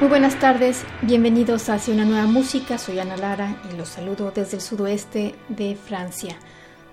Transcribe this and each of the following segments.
Muy buenas tardes, bienvenidos Hacia una nueva música, soy Ana Lara y los saludo desde el sudoeste de Francia.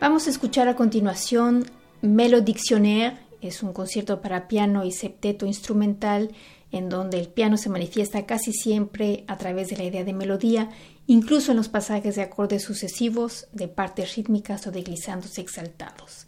Vamos a escuchar a continuación Melodictionnaire, es un concierto para piano y septeto instrumental en donde el piano se manifiesta casi siempre a través de la idea de melodía, incluso en los pasajes de acordes sucesivos, de partes rítmicas o de glisandos exaltados.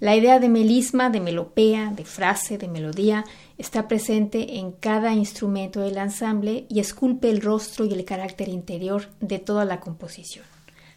La idea de melisma, de melopea, de frase, de melodía está presente en cada instrumento del ensamble y esculpe el rostro y el carácter interior de toda la composición.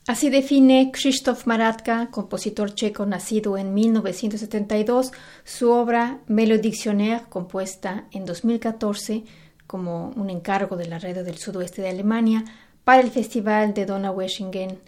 Así define Krzysztof Maratka, compositor checo nacido en 1972, su obra Melodictionnaire, compuesta en 2014 como un encargo de la red del sudoeste de Alemania para el Festival de Donaueschingen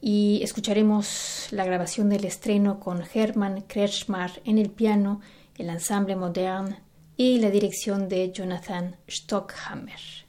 y escucharemos la grabación del estreno con Hermann Kretschmar en el piano, el ensamble modern y la dirección de Jonathan Stockhammer.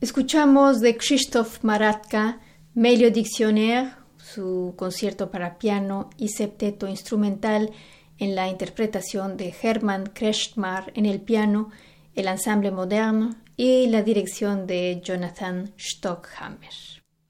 Escuchamos de Krzysztof Maratka Melio Dictionnaire, su concierto para piano y septeto instrumental en la interpretación de Hermann Krechtmar en el piano, el ensamble moderno y la dirección de Jonathan Stockhammer.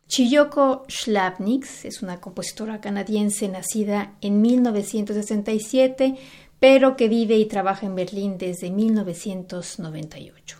Chiyoko Schlapnix es una compositora canadiense nacida en 1967, pero que vive y trabaja en Berlín desde 1998.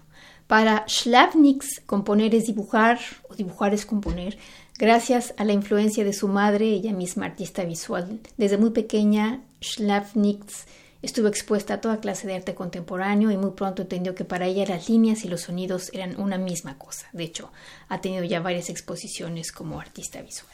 Para Schlavnix, componer es dibujar o dibujar es componer, gracias a la influencia de su madre, ella misma artista visual. Desde muy pequeña, Schlavnix estuvo expuesta a toda clase de arte contemporáneo y muy pronto entendió que para ella las líneas y los sonidos eran una misma cosa. De hecho, ha tenido ya varias exposiciones como artista visual.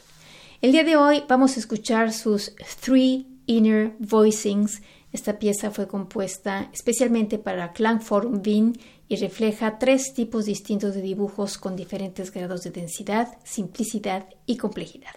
El día de hoy vamos a escuchar sus Three Inner Voicings. Esta pieza fue compuesta especialmente para Klangform Wien y refleja tres tipos distintos de dibujos con diferentes grados de densidad, simplicidad y complejidad.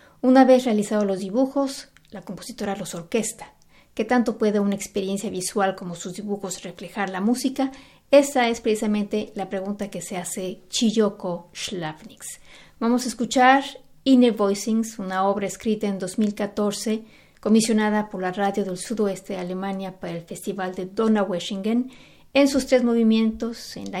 Una vez realizados los dibujos, la compositora los orquesta. ¿Qué tanto puede una experiencia visual como sus dibujos reflejar la música? Esa es precisamente la pregunta que se hace Chiyoko Schlavnix. Vamos a escuchar Inner Voicings, una obra escrita en 2014, comisionada por la Radio del Sudoeste de Alemania para el Festival de Donaueschingen en sus tres movimientos, en la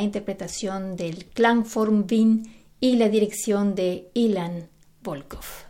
interpretación del Klangform Wien y la dirección de Ilan Volkov.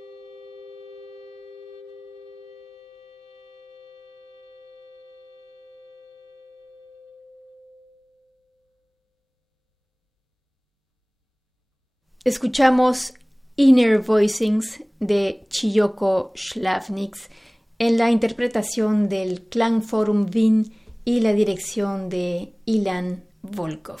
Escuchamos Inner Voicings de Chiyoko Schlavnix en la interpretación del Clan Forum Wien y la dirección de Ilan Volkov.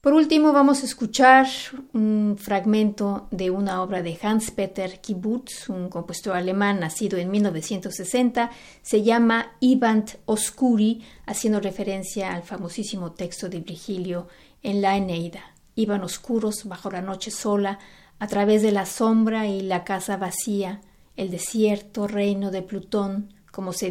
Por último, vamos a escuchar un fragmento de una obra de Hans-Peter Kibbutz, un compositor alemán nacido en 1960. Se llama Ibant Oscuri, haciendo referencia al famosísimo texto de Virgilio en la Eneida. Iban oscuros bajo la noche sola, a través de la sombra y la casa vacía, el desierto reino de Plutón, como se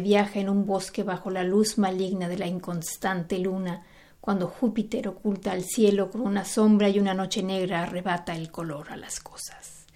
viaja en un bosque bajo la luz maligna de la inconstante luna, cuando Júpiter oculta al cielo con una sombra y una noche negra arrebata el color a las cosas.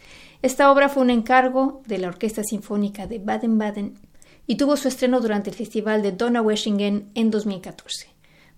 Esta obra fue un encargo de la Orquesta Sinfónica de Baden-Baden y tuvo su estreno durante el Festival de Donaueschingen en 2014.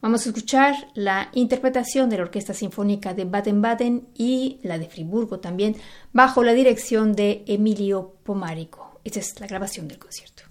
Vamos a escuchar la interpretación de la Orquesta Sinfónica de Baden-Baden y la de Friburgo también, bajo la dirección de Emilio Pomarico. Esta es la grabación del concierto.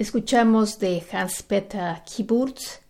Escuchamos de Hans-Peter Kiburz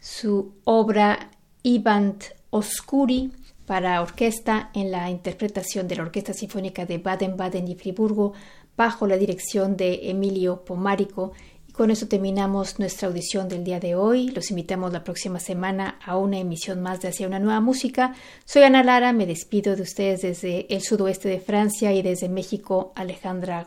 su obra Iband Oscuri para orquesta en la interpretación de la Orquesta Sinfónica de Baden-Baden y Friburgo bajo la dirección de Emilio Pomárico con eso terminamos nuestra audición del día de hoy. Los invitamos la próxima semana a una emisión más de Hacia una nueva música. Soy Ana Lara, me despido de ustedes desde el sudoeste de Francia y desde México, Alejandra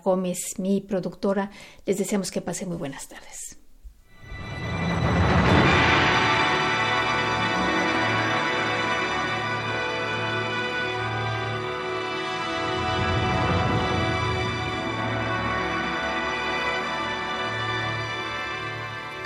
Gómez, mi productora. Les deseamos que pasen muy buenas tardes.